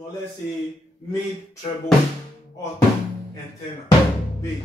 Or let's say mid, treble, alto, and tenor, bass.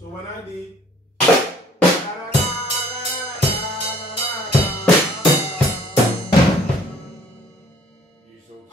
So when I did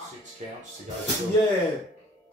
six counts to go through. Yeah,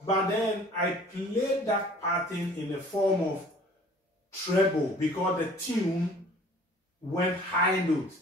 but then I played that pattern in the form of treble because the tune went high notes.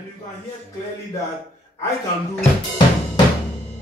And you can hear clearly that I can do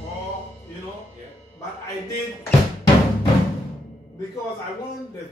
or you know, Yeah. but I did because I want the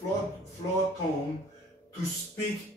floor floor tone to speak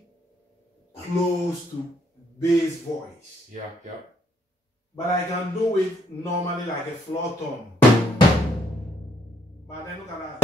close to bass voice. Yeah, yeah. But I can do it normally like a floor tone. But then look at that.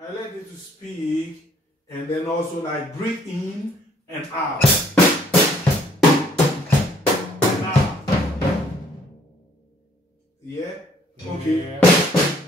I let it to speak and then also like breathe in and out. Yeah? Okay. Yeah.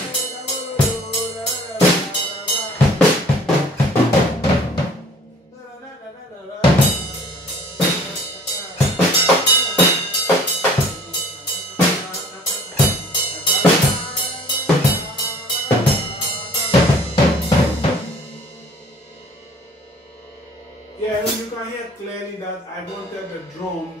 Yeah, you can hear clearly that I wanted the drum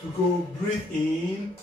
to go breathe in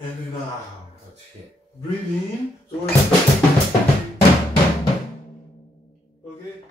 and then out. It. Breathe in. So okay,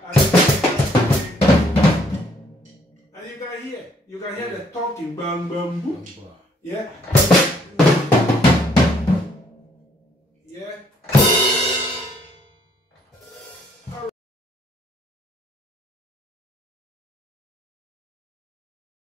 and, and you can hear, you can hear the talking, bang, bang, boom. Yeah.